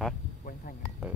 Hả? của anh Thành ừ.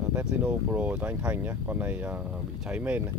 à, Tessino Pro cho anh Thành nhé con này à, bị cháy main này.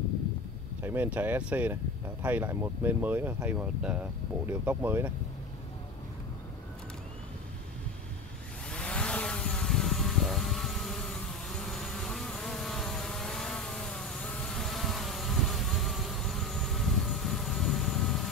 Cháy main cháy SC này. Đã thay lại một main mới và thay một à, bộ điều tốc mới này.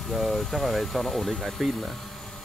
Giờ chắc là phải cho nó ổn định lại pin nữa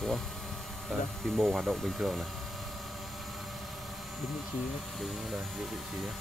đúng không Đây, Dạ. pin bồ hoạt động bình thường này. Đúng vị trí đúng đây giữ vị trí nhé.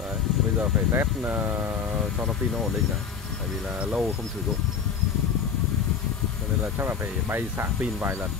đấy bây giờ phải test ờ, cho nó pin nó ổn định này. Tại vì là lâu không sử dụng. Cho nên là chắc là phải bay sạc pin vài lần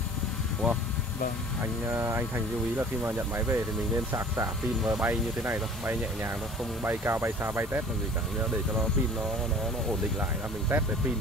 đúng không? Vâng. Anh ờ, anh thành lưu ý là khi mà nhận máy về thì mình nên sạc xả pin và bay như thế này thôi bay nhẹ nhàng thôi không bay cao bay xa bay test làm gì cả. Để cho nó pin nó nó nó ổn định lại là mình test về pin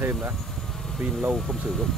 thêm đã pin lâu không sử dụng.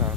Ờ,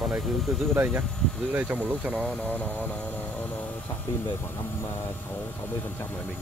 con này cứ cứ giữ ở đây nhá. Giữ đây trong một lúc cho nó nó nó nó nó, nó sạc pin về khoảng năm ờ, sáu sáu mươi phần trăm rồi mình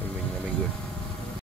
mình mình mình gửi.